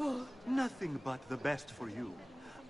for? Nothing but the best for you,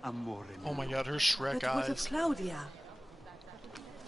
Amore. Oh my god, her Shrek But what of. Claudia?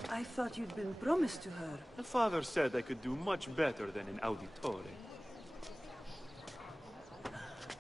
I thought you'd been promised to her. The father said I could do much better than an auditore.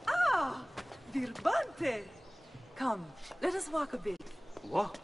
Ah! Birbante! Come, let us walk a bit. What?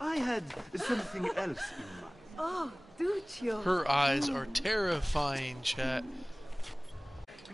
I had something else in mind. Oh, Duccio. Her eyes are terrifying, chat.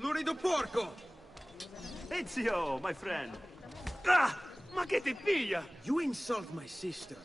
Lurido porco! Ezio, my friend. Ah! Ma che ti piglia? You insult my sister.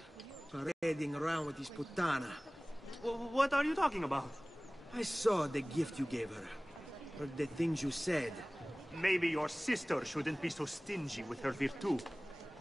Parading around with this putana. Wh- What are you talking about? I saw the gift you gave her. Heard the things you said. Maybe your sister shouldn't be so stingy with her virtù.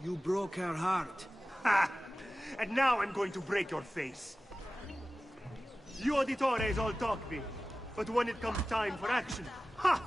You broke her heart. Ha! And now I'm going to break your face. You auditores all talk big, but when it comes time for action, ha!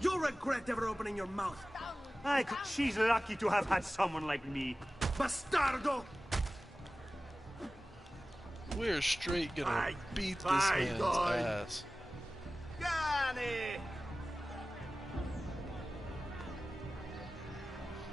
You'll regret ever opening your mouth. I c she's lucky to have had someone like me. Bastardo! We're straight gonna Bye. beat this Bye, man's guy. ass. Gane!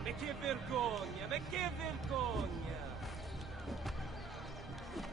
Ma che vergogna, ma che vergogna!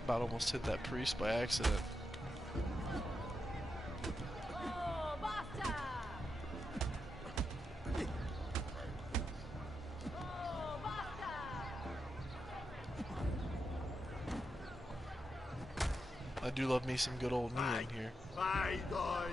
About almost hit that priest by accident. I do love me some good old kneeling here. Vai, dai!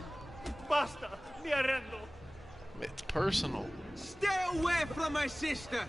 Basta! Mi arrendo! It's personal. Stay away from my sister!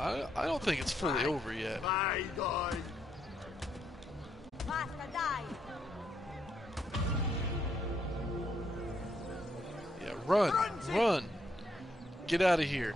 I I don't think it's fully over yet. Vai, dai! Basta, dai! Yeah, run, run, get out of here.